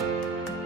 うん。